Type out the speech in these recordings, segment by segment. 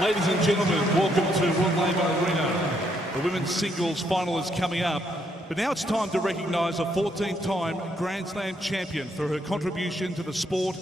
Ladies and gentlemen, welcome to Rod Laver Arena. The women's singles final is coming up, but now it's time to recognise a 14-time Grand Slam champion for her contribution to the sport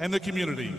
and the community.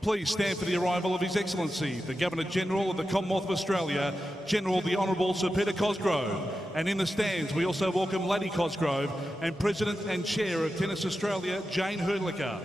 Please stand for the arrival of His Excellency, the Governor-General of the Commonwealth of Australia, General the Honourable Sir Peter Cosgrove. And in the stands, we also welcome Lady Cosgrove and President and Chair of Tennis Australia, Jane Hrdlicka.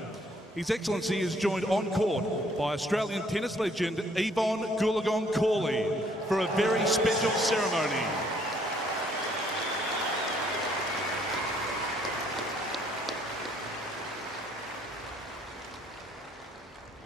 His Excellency is joined on court by Australian tennis legend Evonne Goolagong Cawley for a very special ceremony.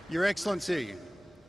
Your Excellency,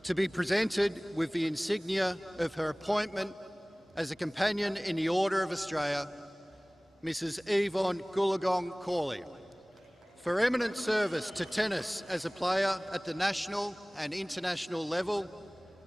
to be presented with the insignia of her appointment as a companion in the Order of Australia, Mrs Evonne Goolagong Cawley. For eminent service to tennis as a player at the national and international level,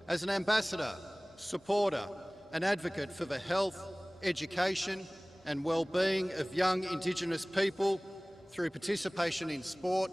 as an ambassador, supporter and advocate for the health, education and well-being of young Indigenous people through participation in sport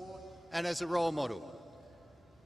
and as a role model.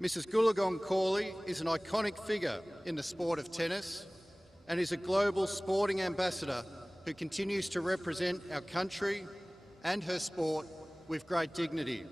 Mrs Goolagong Cawley is an iconic figure in the sport of tennis and is a global sporting ambassador who continues to represent our country and her sport with great dignity.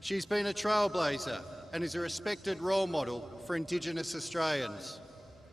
She's been a trailblazer and is a respected role model for Indigenous Australians.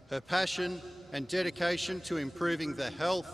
Her passion and dedication to improving the health,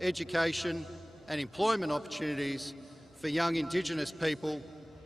education and employment opportunities for young Indigenous people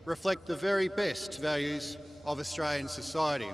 reflect the very best values of Australian society.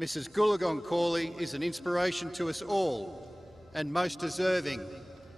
Mrs Goolagong Cawley is an inspiration to us all and most deserving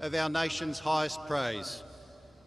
of our nation's highest praise.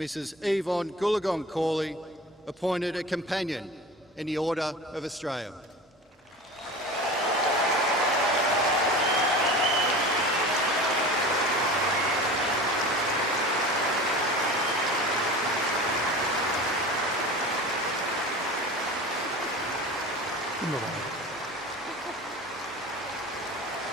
Mrs Evonne Goolagong Cawley appointed a companion in the Order of Australia.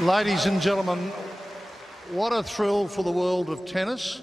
Ladies and gentlemen, what a thrill for the world of tennis.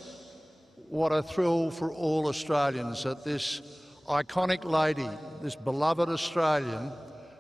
What a thrill for all Australians that this iconic lady, this beloved Australian,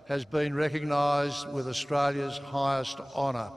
has been recognised with Australia's highest honour.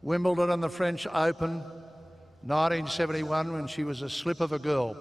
Wimbledon and the French Open, 1971 when she was a slip of a girl.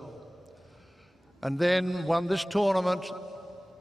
And then won this tournament,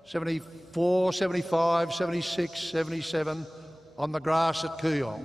74, 75, 76, 77, on the grass at Kooyong.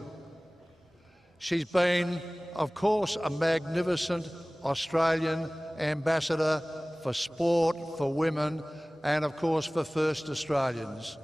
She's been, of course, a magnificent Australian ambassador for sport, for women, and of course for First Australians.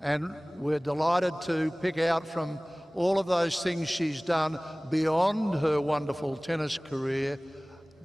And we're delighted to pick out from all of those things she's done beyond her wonderful tennis career,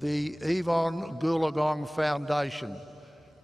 the Evonne Goolagong Foundation,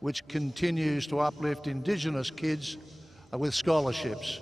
which continues to uplift Indigenous kids with scholarships.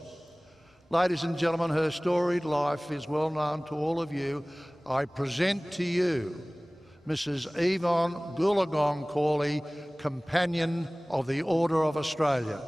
Ladies and gentlemen, her storied life is well known to all of you. I present to you Mrs Evonne Goolagong Cawley, Companion of the Order of Australia.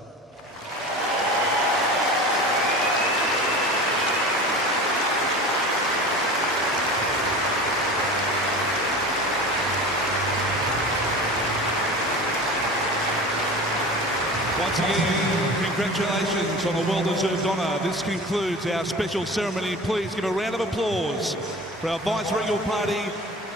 Once again, congratulations on a well-deserved honour. This concludes our special ceremony. Please give a round of applause for our Vice-Regal Party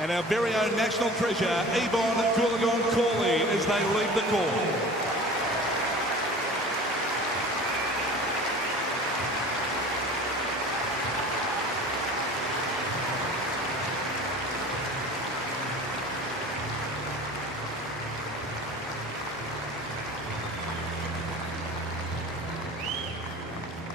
and our very own national treasure, Evonne Goolagong Cawley, as they leave the court.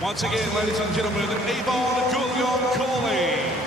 Once again, ladies and gentlemen, Evonne Goolagong Cawley.